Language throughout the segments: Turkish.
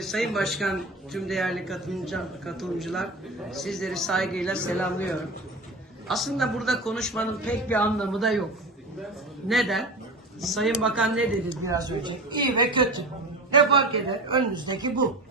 Ee, Sayın Başkan, tüm değerli katılımcı, katılımcılar sizleri saygıyla selamlıyorum. Aslında burada konuşmanın pek bir anlamı da yok. Neden? Sayın Bakan ne dedi biraz önce? İyi ve kötü. Ne fark eder? Önümüzdeki bu.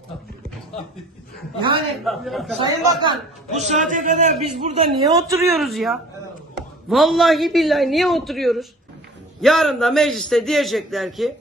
Yani Sayın Bakan bu saate kadar biz burada niye oturuyoruz ya? Vallahi billahi niye oturuyoruz? Yarın da mecliste diyecekler ki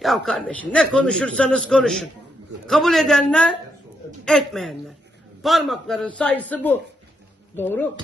ya kardeşim ne konuşursanız konuşun. Kabul edenler etmeyenler. Parmakların sayısı bu. Doğru.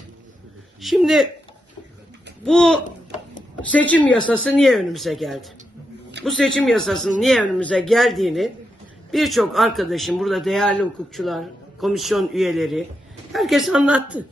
Şimdi bu seçim yasası niye önümüze geldi? Bu seçim yasasının niye önümüze geldiğini birçok arkadaşım burada değerli hukukçular, komisyon üyeleri herkes anlattı.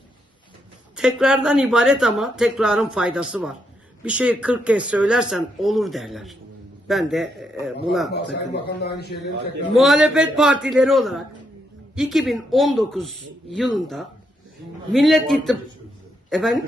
Tekrardan ibaret ama tekrarın faydası var. Bir şeyi 40 kez söylersen olur derler. Ben de e, buna Sayın takılıyorum. Muhalefet partileri olarak 2019 yılında Millet İttifakı efendim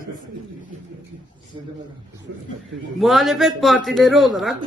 muhalefet partileri olarak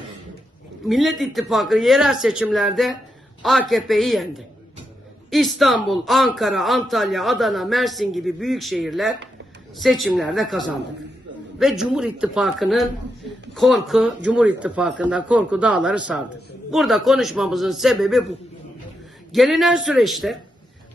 Millet İttifakı yerel seçimlerde AKP'yi yendi. İstanbul, Ankara, Antalya, Adana, Mersin gibi büyük şehirler seçimlerde kazandık. Ve Cumhur İttifakı'nın korku, Cumhur İttifakı'nda korku dağları sardı. Burada konuşmamızın sebebi bu. Gelinen süreçte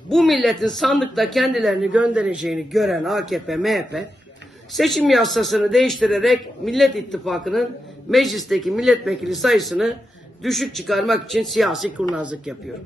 bu milletin sandıkta kendilerini göndereceğini gören AKP, MHP seçim yasasını değiştirerek Millet İttifakı'nın meclisteki milletvekili sayısını düşük çıkarmak için siyasi kurnazlık yapıyor.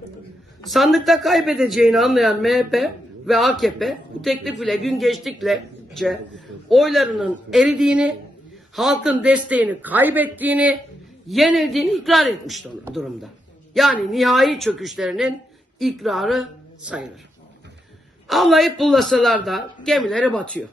Sandıkta kaybedeceğini anlayan MHP ve AKP bu teklif ile gün geçtikçe oylarının eridiğini, halkın desteğini kaybettiğini, yenildiğini ikrar etmiş durumda. Yani nihai çöküşlerinin ikrarı sayılır. Avlayıp pullasalar da gemileri batıyor.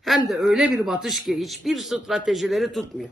Hem de öyle bir batış ki hiçbir stratejileri tutmuyor.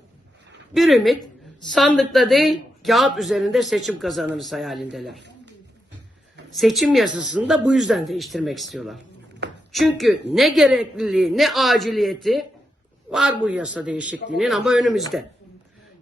Bir ümit sandıkta değil kağıt üzerinde seçim kazanırız hayalindeler. Seçim yasasını da bu yüzden değiştirmek istiyorlar. Çünkü ne gerekliliği ne aciliyeti var bu yasa değişikliğinin ama önümüzde.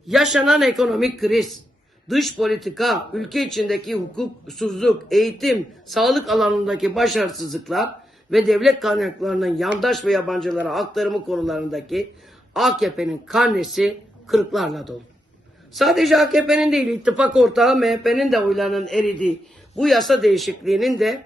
Yaşanan ekonomik kriz, dış politika, ülke içindeki hukuksuzluk, eğitim, sağlık alanındaki başarısızlıklar ve devlet kaynaklarının yandaş ve yabancılara aktarımı konularındaki AKP'nin karnesi kırıklarla dolu. Sadece AKP'nin değil ittifak ortağı MHP'nin de oylarının eridiği bu yasa değişikliğinin de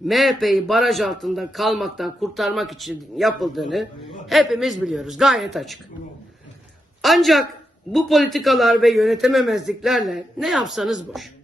MHP'yi baraj altında kalmaktan kurtarmak için yapıldığını hepimiz biliyoruz. Gayet açık. Ancak bu politikalar ve yönetememezliklerle ne yapsanız boş.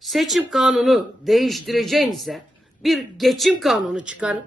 Seçim kanunu değiştireceğinize bir geçim kanunu çıkarın.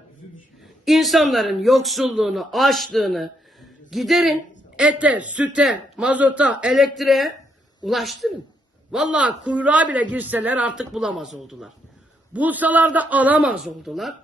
İnsanların yoksulluğunu, açlığını giderin. Ete, süte, mazota, elektriğe ulaştırın. Vallahi kuyruğa bile girseler artık bulamaz oldular. Bulsalar da alamaz oldular.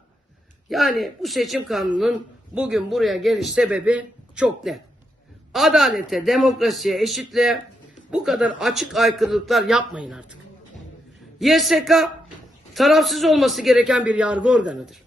Yani bu seçim kanununun bugün buraya geliş sebebi çok net. Adalete, demokrasiye, eşitliğe bu kadar açık aykırılıklar yapmayın artık. YSK tarafsız olması gereken bir yargı organıdır.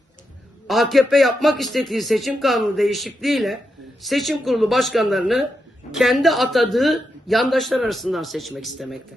AKP yapmak istediği seçim kanunu değişikliğiyle seçim kurulu başkanlarını kendi atadığı yandaşlar arasından seçmek istemekte.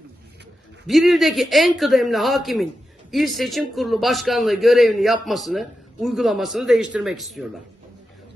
Bir ildeki en kıdemli hakimin il seçim kurulu başkanlığı görevini yapmasını, uygulamasını değiştirmek istiyorlar.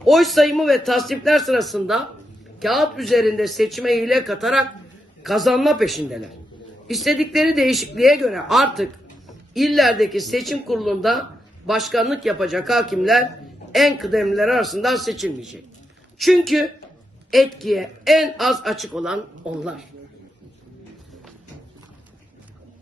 Oy sayımı ve tasdikler sırasında kağıt üzerinde seçime hile katarak kazanma peşindeler. İstedikleri değişikliğe göre artık illerdeki seçim kurulunda başkanlık yapacak hakimler en kıdemliler arasından seçilmeyecek. Çünkü etkiye en az açık olan onlar.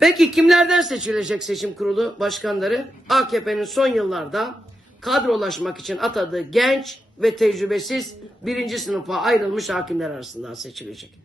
Peki kimlerden seçilecek seçim kurulu başkanları? AKP'nin son yıllarda kadrolaşmak için atadığı genç ve tecrübesiz birinci sınıfa ayrılmış hakimler arasından seçilecek.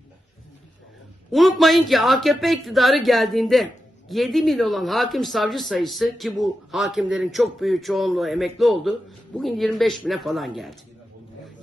Unutmayın ki AKP iktidarı geldiğinde 7 milyon olan hakim savcı sayısı ki bu hakimlerin çok büyük çoğunluğu emekli oldu. Bugün 25 bine falan geldi.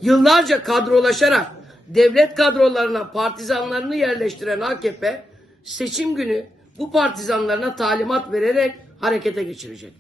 Yıllarca kadrolaşarak devlet kadrolarına partizanlarını yerleştiren AKP seçim günü bu partizanlarına talimat vererek harekete geçirecek.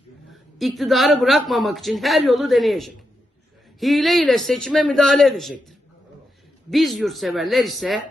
İktidarı bırakmamak için her yolu deneyecek. Hile ile seçime müdahale edecektir. Biz yurtseverler ise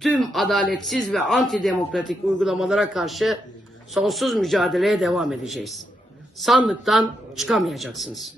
tüm adaletsiz ve antidemokratik uygulamalara karşı sonsuz mücadeleye devam edeceğiz. Sandıktan çıkamayacaksınız.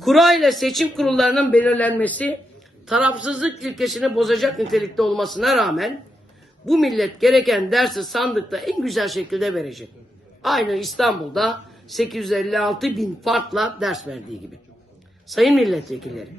Kura ile seçim kurullarının belirlenmesi tarafsızlık ilkesini bozacak nitelikte olmasına rağmen bu millet gereken dersi sandıkta en güzel şekilde verecek. Aynı İstanbul'da 856 bin farkla ders verdiği gibi. Sayın milletvekilleri,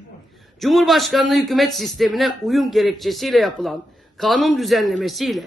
Cumhurbaşkanlığı hükümet sistemine uyum gerekçesiyle yapılan kanun düzenlemesiyle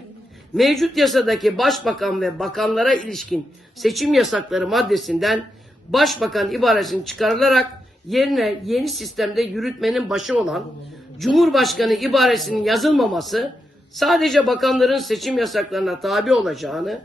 mevcut yasadaki başbakan ve bakanlara ilişkin seçim yasakları maddesinden başbakan ibaresinin çıkarılarak yerine yeni sistemde yürütmenin başı olan Cumhurbaşkanı ibaresinin yazılmaması sadece bakanların seçim yasaklarına tabi olacağını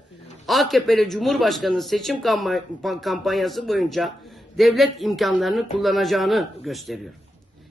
AKP'li Cumhurbaşkanı'nın seçim kampa- kampanyası boyunca devlet imkanlarını kullanacağını gösteriyor.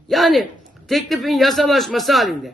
Yani teklifin yasalaşması halinde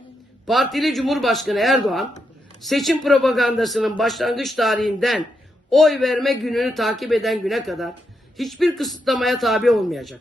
partili Cumhurbaşkanı Erdoğan seçim propagandasının başlangıç tarihinden oy verme gününü takip eden güne kadar hiçbir kısıtlamaya tabi olmayacak.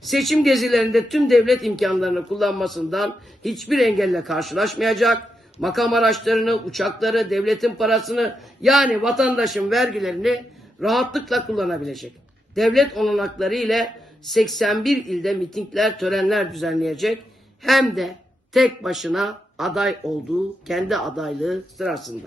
Seçim gezilerinde tüm devlet imkanlarını kullanmasından hiçbir engelle karşılaşmayacak. Makam araçlarını, uçakları, devletin parasını yani vatandaşın vergilerini rahatlıkla kullanabilecek. Devlet olanakları ile 81 ilde mitingler, törenler düzenleyecek. Hem de tek başına aday olduğu kendi adaylığı sırasında.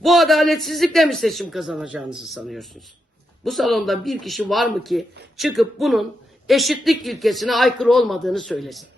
Bu adaletsizlikle mi seçim kazanacağınızı sanıyorsunuz? Bu salonda bir kişi var mı ki çıkıp bunun eşitlik ilkesine aykırı olmadığını söylesin?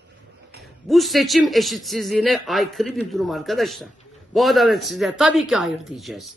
Bu seçim eşitsizliğine aykırı bir durum arkadaşlar. Bu adaletsizliğe tabii ki hayır diyeceğiz.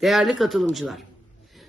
Değerli katılımcılar,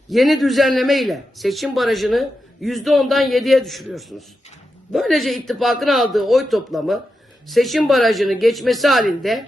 yeni düzenleme ile seçim barajını yüzde ondan yediye düşürüyorsunuz. Böylece ittifakın aldığı oy toplamı seçim barajını geçmesi halinde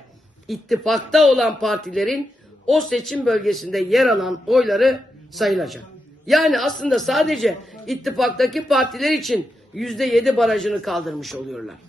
ittifakta olan partilerin o seçim bölgesinde yer alan oyları sayılacak. Yani aslında sadece ittifaktaki partiler için yüzde yedi barajını kaldırmış oluyorlar.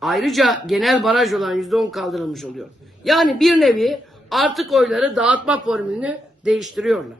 Ayrıca genel baraj olan yüzde on kaldırılmış oluyor. Yani bir nevi artık oyları dağıtma formülünü değiştiriyorlar.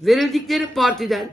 Verildikleri partiden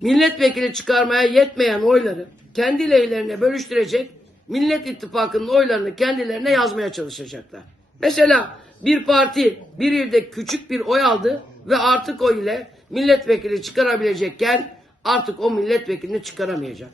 milletvekili çıkarmaya yetmeyen oyları kendi lehlerine bölüştürecek, Millet İttifakı'nın oylarını kendilerine yazmaya çalışacaklar. Mesela bir parti bir ilde küçük bir oy aldı ve artık o ile milletvekili çıkarabilecekken artık o milletvekilini çıkaramayacak.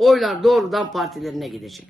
Oylar doğrudan partilerine gidecek.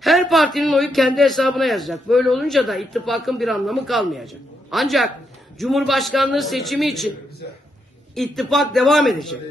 Her partinin oyu kendi hesabına yazacak. Böyle olunca da ittifakın bir anlamı kalmayacak. Ancak Cumhurbaşkanlığı seçimi için ittifak devam edecek.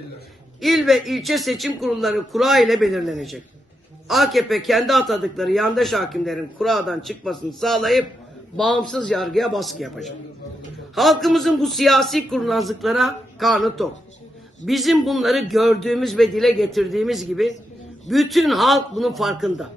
İl ve ilçe seçim kurulları kura ile belirlenecek. AKP kendi atadıkları yandaş hakimlerin kuradan çıkmasını sağlayıp bağımsız yargıya baskı yapacak. Halkımızın bu siyasi kurnazlıklara karnı tok. Bizim bunları gördüğümüz ve dile getirdiğimiz gibi bütün halk bunun farkında.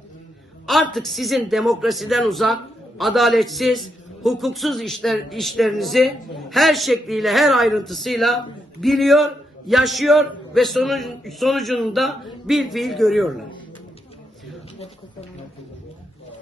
Artık sizin demokrasiden uzak, adaletsiz, hukuksuz işler, işlerinizi her şekliyle, her ayrıntısıyla biliyor, yaşıyor ve sonuç, sonucunu da bil fiil görüyorlar.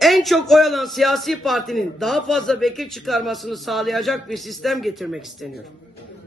En çok oy alan siyasi partinin daha fazla vekil çıkarmasını sağlayacak bir sistem getirmek isteniyor.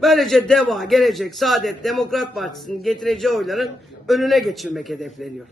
Böylece DEVA, Gelecek, Saadet, Demokrat Partisi'nin getireceği oyların önüne geçilmek hedefleniyor.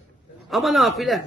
Ama nafile.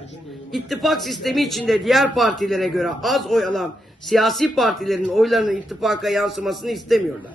İttifak sistemi içinde diğer partilere göre az oy alan siyasi partilerin oylarının ittifaka yansımasını istemiyorlar.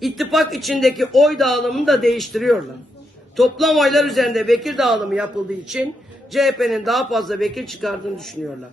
İttifak içindeki oy dağılımını da değiştiriyorlar. Toplam oylar üzerinde vekil dağılımı yapıldığı için CHP'nin daha fazla vekil çıkardığını düşünüyorlar.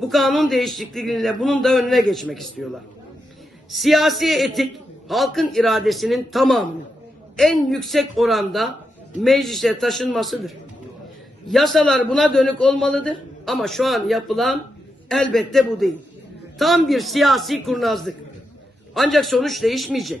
Bu kanun değişikliğiyle bunun da önüne geçmek istiyorlar. Siyasi etik halkın iradesinin tamamını en yüksek oranda meclise taşınmasıdır. Yasalar buna dönük olmalıdır ama şu an yapılan elbette bu değil. Tam bir siyasi kurnazlık. Ancak sonuç değişmeyecek.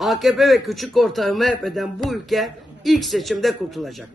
AKP ve küçük ortağı MHP'den bu ülke ilk seçimde kurtulacak.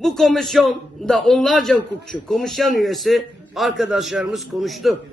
Bu komisyonda onlarca hukukçu, komisyon üyesi arkadaşlarımız konuştu.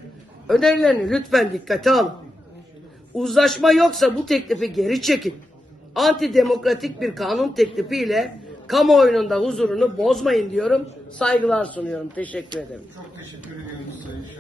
Önerilerini lütfen dikkate alın. Uzlaşma yoksa bu teklifi geri çekin. Antidemokratik bir kanun teklifiyle kamuoyunun da huzurunu bozmayın diyorum. Saygılar sunuyorum. Teşekkür ederim. Çok teşekkür ediyoruz Sayın Şahin.